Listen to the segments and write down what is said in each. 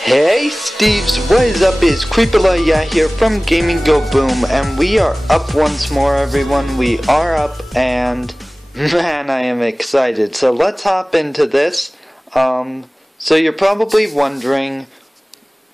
Hey Steves, what is up? It's Creeperlaya here from Gaming Go Boom, and we are up once more, everyone. We are up, and man, I am excited. So let's hop into this. Um, so you're probably wondering,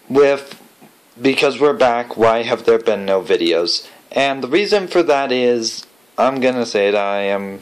with because we're back, why have there been no videos? And the reason for that is, I'm gonna say it, I am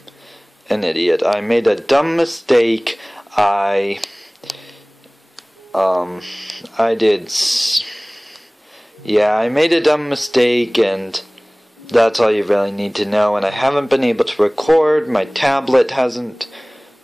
an idiot. I made a dumb mistake. I um, I did. Yeah, I made a dumb mistake, and that's all you really need to know. And I haven't been able to record. My tablet hasn't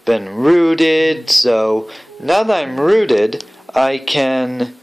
been rooted, so now that I'm rooted, I can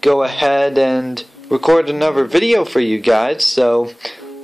go ahead and record another video for you guys. So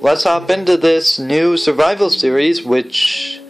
let's hop into this new survival series, which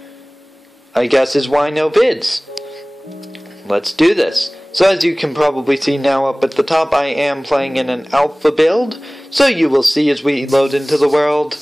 I guess is why no vids. Let's do this. So as you can probably see now up at the top, I am playing in an alpha build. So you will see as we load into the world,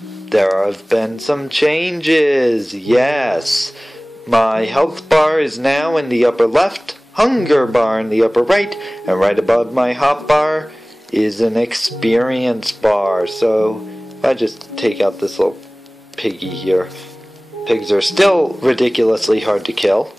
there have been some changes. Yes. My health bar is now in the upper left, hunger bar in the upper right, and right above my hot bar is an experience bar. So if I just take out this little piggy here, pigs are still ridiculously hard to kill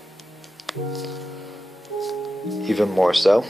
even more so.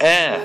Ah.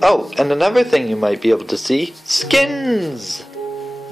Oh, and another thing you might be able to see, skins!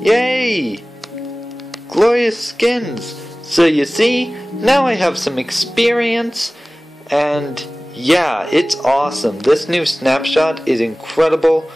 Yay! Glorious skins! So you see, now I have some experience, and yeah, it's awesome. This new snapshot is incredible.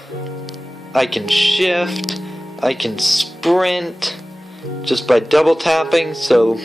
I can shift, I can sprint, just by double tapping, so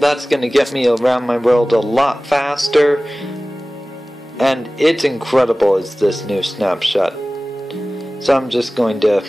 that's going to get me around my world a lot faster. And it's incredible as this new snapshot. So I'm just going to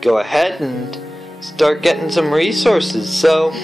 go ahead and start getting some resources. So,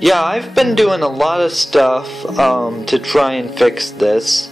yeah, I've been doing a lot of stuff um, to try and fix this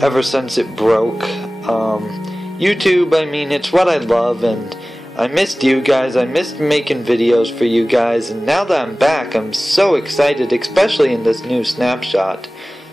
ever since it broke. Um, YouTube, I mean, it's what I love, and I missed you guys, I missed making videos for you guys, and now that I'm back, I'm so excited, especially in this new snapshot.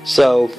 So,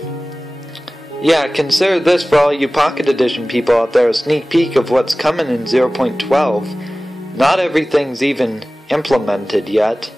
yeah, consider this for all you Pocket Edition people out there, a sneak peek of what's coming in 0.12. Not everything's even implemented yet,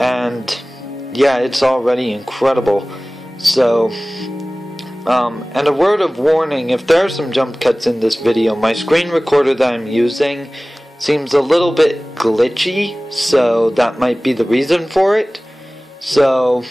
and yeah, it's already incredible. So, um, and a word of warning, if there are some jump cuts in this video, my screen recorder that I'm using seems a little bit glitchy, so that might be the reason for it. So,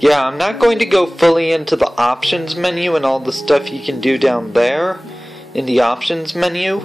yeah, I'm not going to go fully into the options menu and all the stuff you can do down there in the options menu.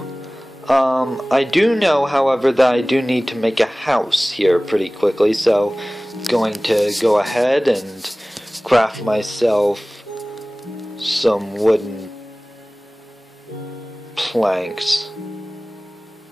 Um, I do know, however, that I do need to make a house here pretty quickly, so I'm going to go ahead and craft myself some wooden planks.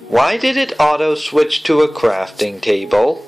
Why did it auto switch to a crafting table?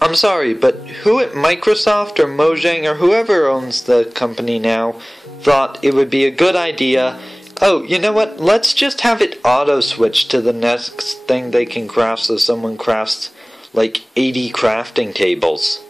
I'm sorry, but who at Microsoft or Mojang or whoever owns the company now thought it would be a good idea? Oh, you know what? Let's just have it auto switch to the next thing they can craft so someone crafts like 80 crafting tables.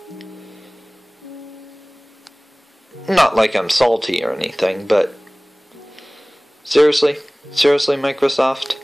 Not like I'm salty or anything, but seriously? Seriously, Microsoft?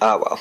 Ah, well.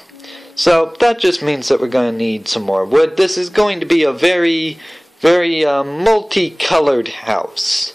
So, that just means that we're going to need some more wood. This is going to be a very, very uh, multicolored house,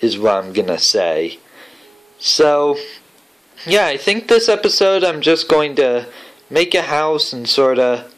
is what I'm going to say. So, yeah, I think this episode I'm just going to make a house and sort of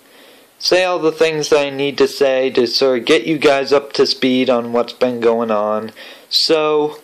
say all the things I need to say to sort of get you guys up to speed on what's been going on. So,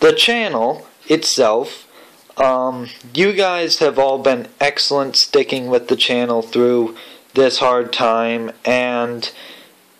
the channel itself, um, you guys have all been excellent sticking with the channel through this hard time, and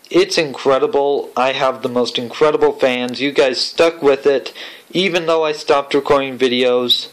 it's incredible. I have the most incredible fans. You guys stuck with it, even though I stopped recording videos.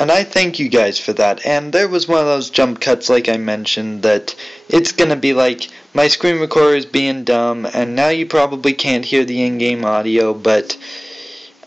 And I thank you guys for that. And there was one of those jump cuts, like I mentioned, that it's gonna be like my screen recorder is being dumb, and now you probably can't hear the in game audio, but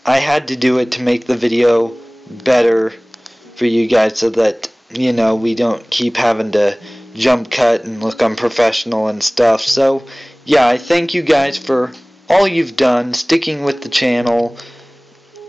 I had to do it to make the video better for you guys so that, you know, we don't keep having to jump cut and look unprofessional and stuff. So, yeah, I thank you guys for all you've done, sticking with the channel,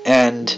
and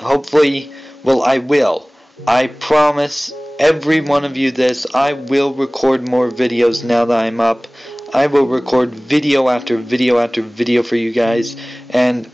hopefully, well, I will. I promise every one of you this. I will record more videos now that I'm up. I will record video after video after video for you guys, and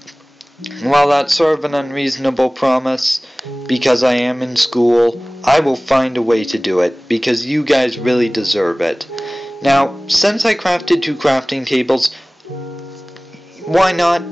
while that's sort of an unreasonable promise, because I am in school, I will find a way to do it, because you guys really deserve it. Now, since I crafted two crafting tables, why not?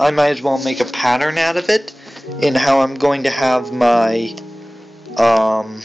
I might as well make a pattern out of it, in how I'm going to have my, um,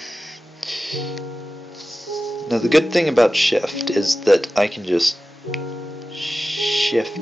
now the good thing about shift is that I can just shift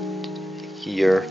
here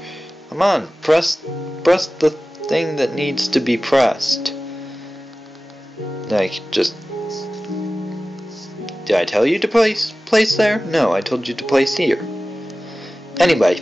Come on, press press the thing that needs to be pressed. Like just Did I tell you to place place there? No, I told you to place here. Anyway,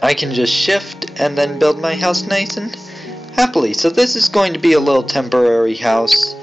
I can just shift and then build my house nice and happily. So this is going to be a little temporary house.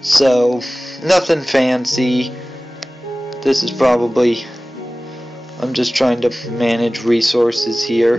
So, nothing fancy. This is probably I'm just trying to manage resources here.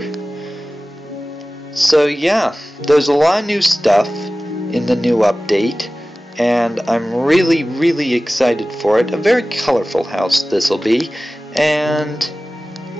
So yeah, there's a lot of new stuff in the new update, and I'm really, really excited for it. A very colorful house this will be, and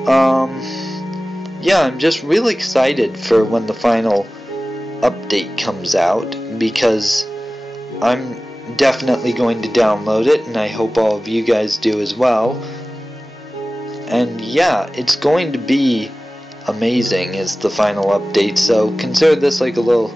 um, yeah, I'm just really excited for when the final update comes out because I'm definitely going to download it, and I hope all of you guys do as well. And yeah, it's going to be amazing is the final update, so consider this like a little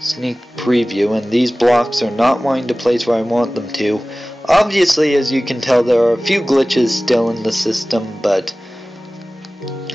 sneak preview, and these blocks are not wanting to place where I want them to. Obviously, as you can tell, there are a few glitches still in the system, but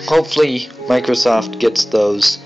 hopefully Microsoft gets those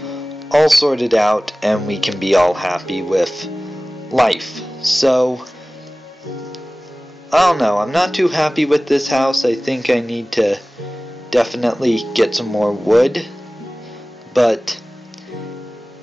all sorted out, and we can be all happy with life. So, I don't know. I'm not too happy with this house. I think I need to definitely get some more wood. But,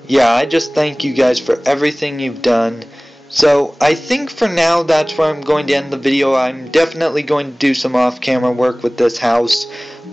yeah, I just thank you guys for everything you've done. So, I think for now that's where I'm going to end the video. I'm definitely going to do some off-camera work with this house.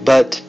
But,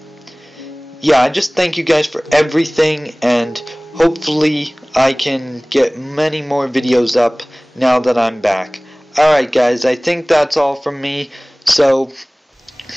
yeah, I just thank you guys for everything. And hopefully I can get many more videos up now that I'm back. Alright guys, I think that's all from me. So,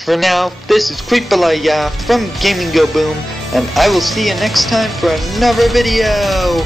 for now, this is Creepalaya from Gaming Go Boom, and I will see you next time for another video.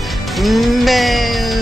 Man.